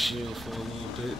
chill for a little bit.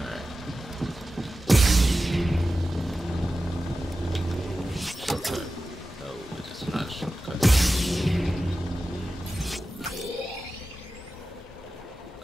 Oh.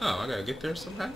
Oh, I gotta get there somehow?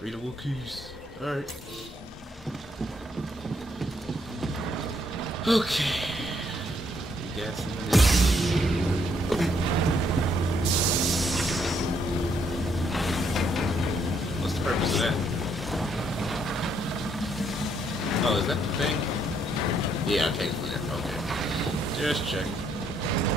Free the Wookiees. Alright. Okay.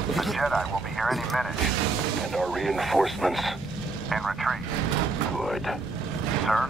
The Jedi will be here any minute. And our reinforcements. In retreat. Good. Sir?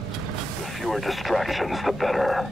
The fewer distractions, the better.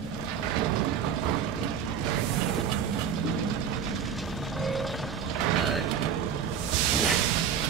Alright.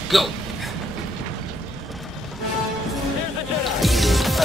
Go!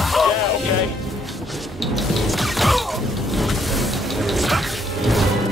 Yeah, okay.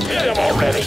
Hit him already!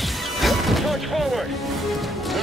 Charge forward!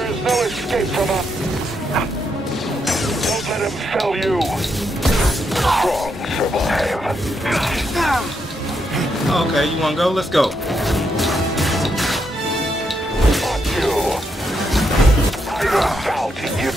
There is no escape from us. Don't let him fell you. Strong survive. Okay, you wanna go? Let's go. Fuck you. I don't bow you.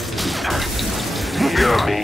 Hear me.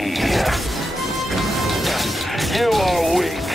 You are weak.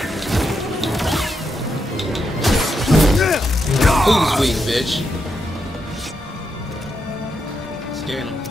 Who's weak, bitch? Scan.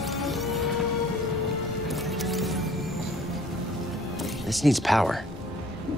This needs power.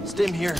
Stim here.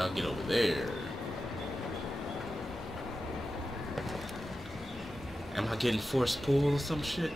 How get over there? Am I getting force pull or some shit?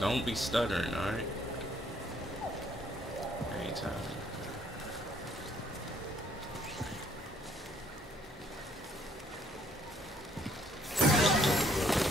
Don't be stuttering, alright? Anytime.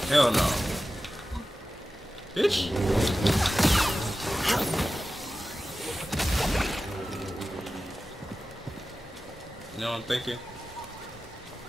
Hell no. I'm thinking?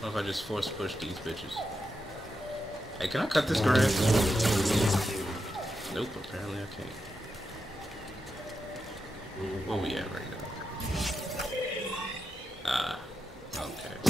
What if I just force push these bitches? Hey, can I cut this grass? Nope, apparently I can't. Where we at right now? Ah, okay.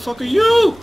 The fuck are you?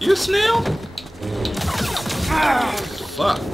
You snail? Ah, fuck.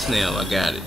Snail. I got it.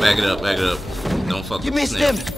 Back it up, back it up. Don't fuck Give with snail. stim!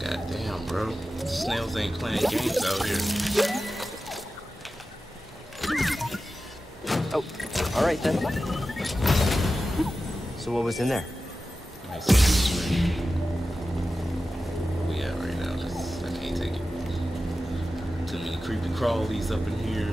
God damn, bro. Snails ain't playing games out here. Oh, all right then. So what was in there? Crawlies up in here.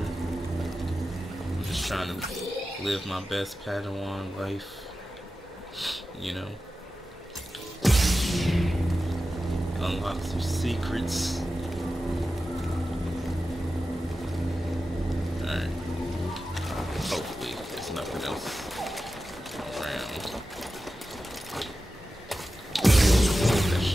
I'm just trying to live my best Padawan life. You know. Unlock some secrets.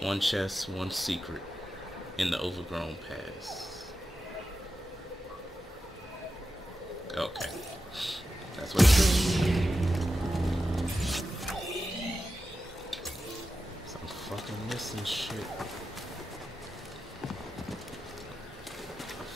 One chest, one secret in the overgrown pass. Okay. That's what it is. So I'm fucking missing shit.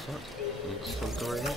Fuck. We just supposed to go right here?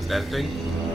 Is that a thing?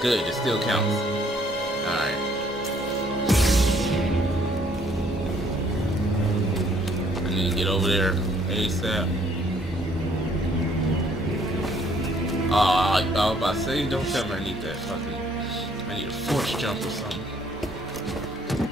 Good, it still counts. Alright. I need to get over there ASAP. Ah, oh, I, I was about to say, don't tell me I need that fucking. I need a force jump or something.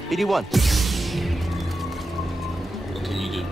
BD1. What can you do?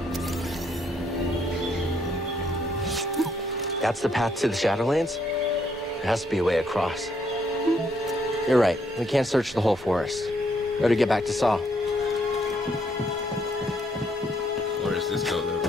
That's the path to the Shadowlands? There has to be a way across. You're right. We can't search the whole forest. Better get back to Saw. Where does this go though?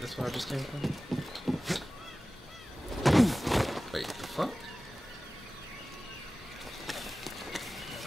That's where I just came from? Wait, the fuck?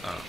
Oh.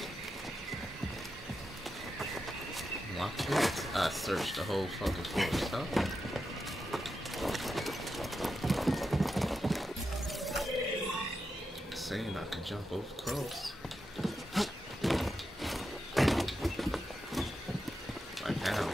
Why can't I search the whole fucking forest, huh? Saying I can jump over cross. Like how?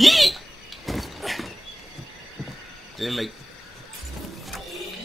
Yeet! Didn't make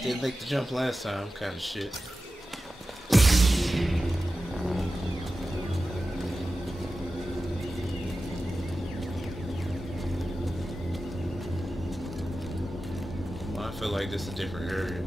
didn't make the jump last time, kind of shit. Well, I feel like this is a different area.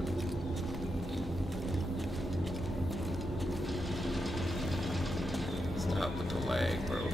Stop with the lag, bro.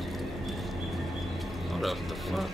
Hold up, the fuck?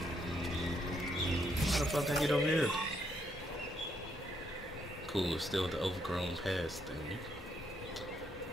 How the fuck I get over here? Cool, it's still the overgrown pass thing.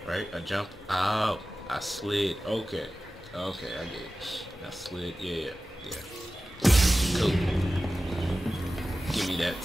Right? I jump out. I slid. Okay. Okay, I get it. I slid. Yeah, yeah, yeah. Cool. Give me that.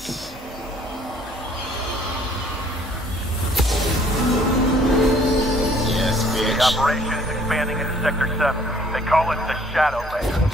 Yes, The bitch. operation is expanding into Sector 7. They call it the Shadowlands.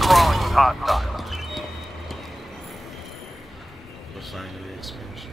Crawling with hostiles. Refinery expansion.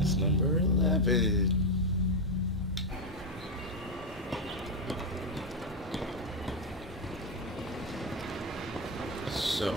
It's number 11. So.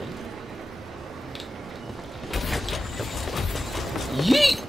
Yeet!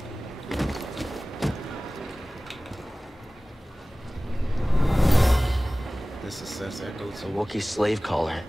This is Seth's Echo A Wookiee slave caller.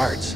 Guards.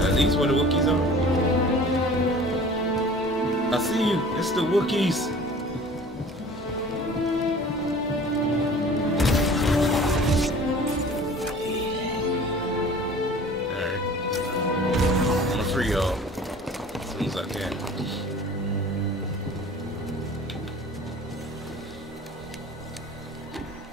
Are these where the Wookiees are? I see you. It's the Wookiees.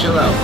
Chill out.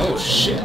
Oh shit.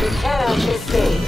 You cannot escape.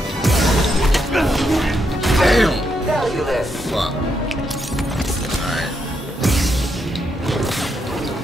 Damn. Fuck. Alright.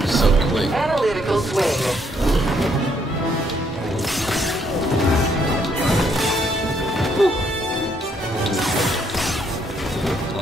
So quick. Analytical swing.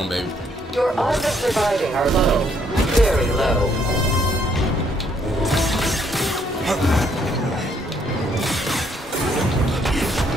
Baby. Your odds of surviving are low. Very low.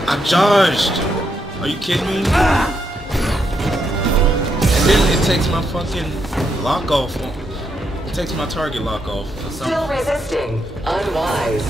I charged! Are you kidding me? And then it takes my fucking lock off. It takes my target lock off for some Still resisting. Unwise.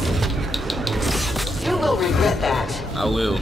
You will regret that. I will.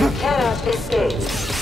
You cannot escape.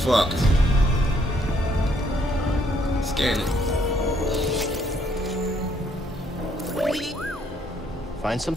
Fucked. Scan it. Find some?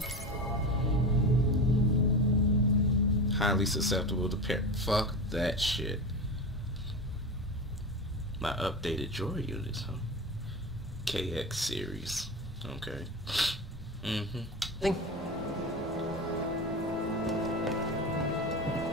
Highly susceptible to pair. Fuck that shit. My updated droid units, huh? KX series. Okay. Mm-hmm. Thing.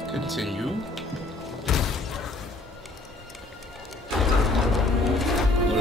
Continue.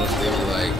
What if they were like,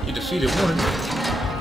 you defeated one,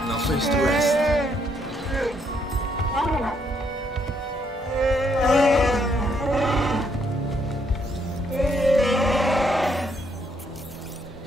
now face the rest.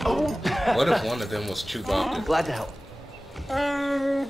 Oh. What if one of them was Chewbacca? Glad to help. Um,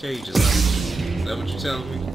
these cages. Is that what you're telling me?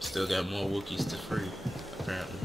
Still got more Wookiees to free, apparently.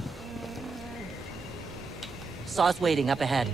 Saw's waiting up ahead.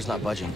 The store's not budging.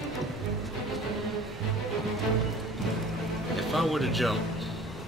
If I were to jump,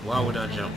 why would I jump?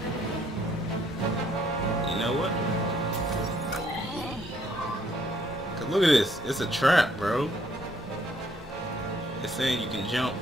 You know what? Cause look at this. It's a trap, bro. It's saying you can jump.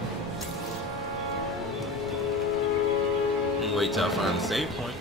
And wait till I find the save point.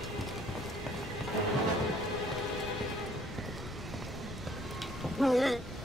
Why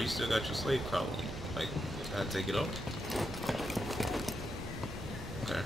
you still got your slave collar? Like, gotta take it off? Okay.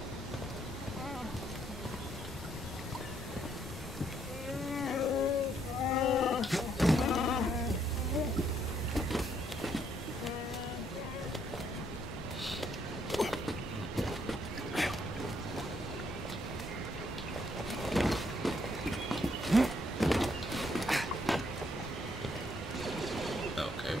Okay.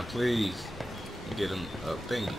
Can I please get him a thingy?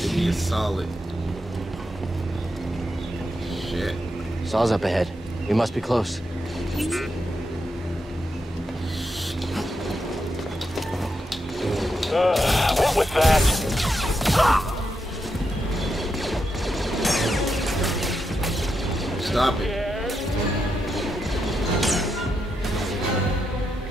Give me a solid. Shit. Shit. Saw's up ahead. We must be close. Uh, what was that? Stop it.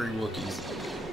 Free Wookiees.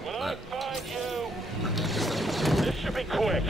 When I But find you, this should be quick.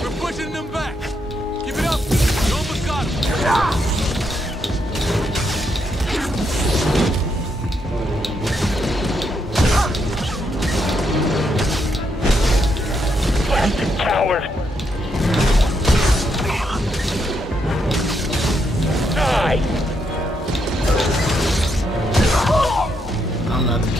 We're pushing them back. Keep it up. You almost got him.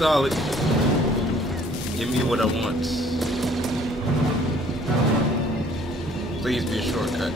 Solid. Give me what I want. Please be a shortcut.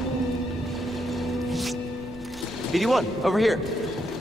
BD1, over here.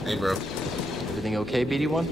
Hey, bro. Everything okay, BD1?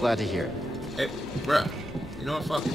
Glad to hear it. Hey, bruh. You know what? Fuck it.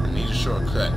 I need a shortcut.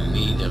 I need a...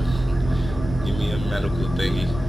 Give me a medical thingy.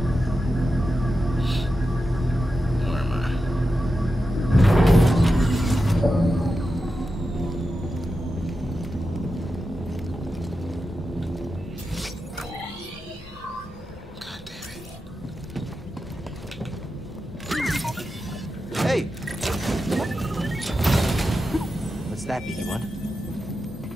That, BD1? Just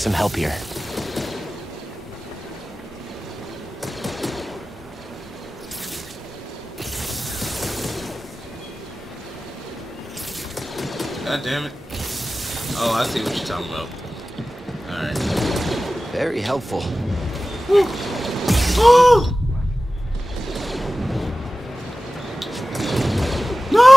some help here. God damn it. Oh, I see what you're talking about. Alright. Very helpful. Oh!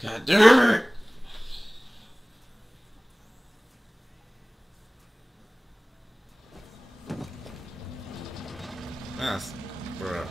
God damn it! That's, bruh.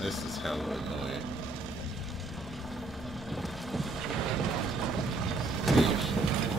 This is hella annoying.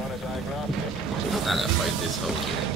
A diagnostic. I'm not gonna fight this whole game.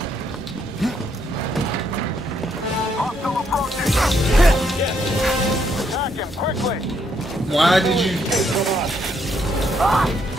Hostile approaching. Attack him quickly. Why did you?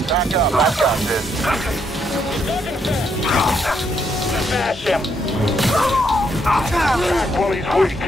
Back up. I've got this. He's talking fast. Smash him. Attack while he's weak.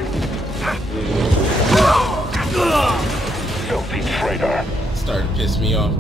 Filthy traitor. Starting to piss me off.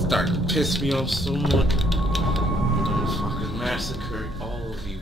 Starting to piss me off so much. I'm gonna fucking massacre all of you.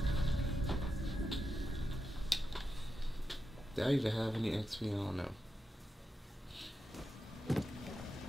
Did I even have any XP? I don't know.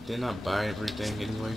Didn't I buy everything anyway?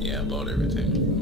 Yeah, I bought everything.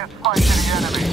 Let's bring this fight to the enemy.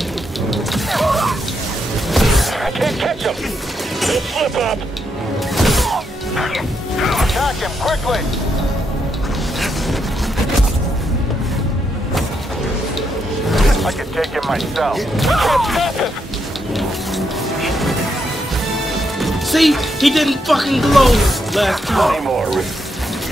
I can't catch him. He'll slip up. Attack him quickly. I can take him myself. I can't stop him. See, he didn't fucking glow last time. Any more?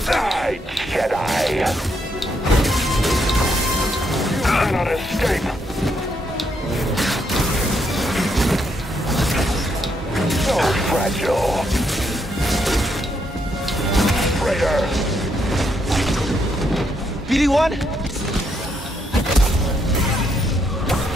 Die, Jedi! Cannot escape! So fragile! Traitor! BD1?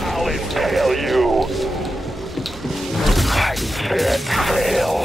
I'll impale you! I can't fail!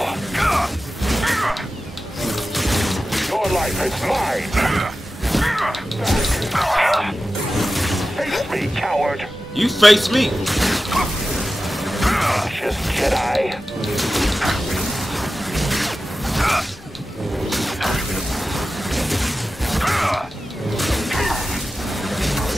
Your life is mine! Me, coward! You face me. Cautious Jedi!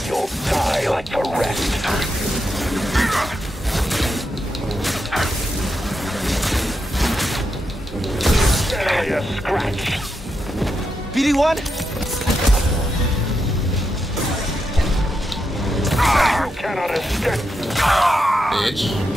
You'll die like the rest! Barely a scratch! BD1? You cannot escape! Bitch.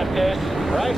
We've got this, right?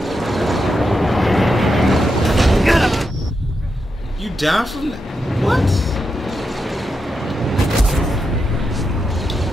You down from that? What?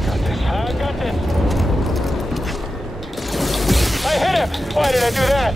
Got this. I got this. I hit him! Why did I do that?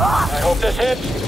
I hope this hits.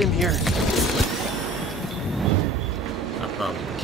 Stim here. I probably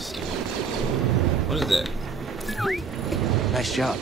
What is that? Nice job.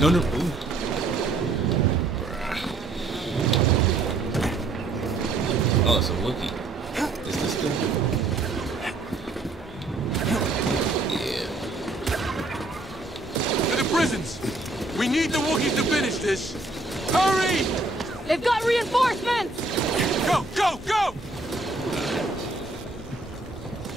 No, no. Ooh. Oh, it's a Wookiee.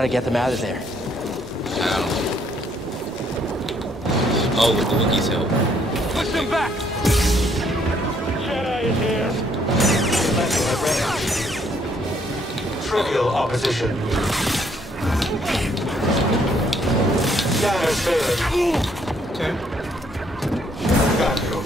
Gotta get them out of there. Ow. Oh, with the Wookiee's help. Push them back! Jedi is here! Trivial opposition. Scanners failing. Okay. Got you.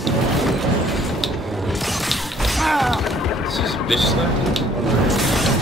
This is bitch slap.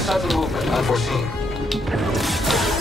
Sudden movement unforeseen. Let's go.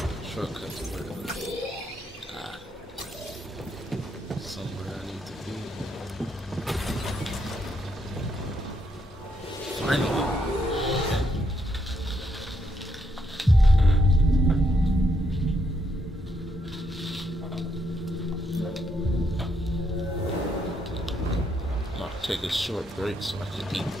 Take a short break so I can eat.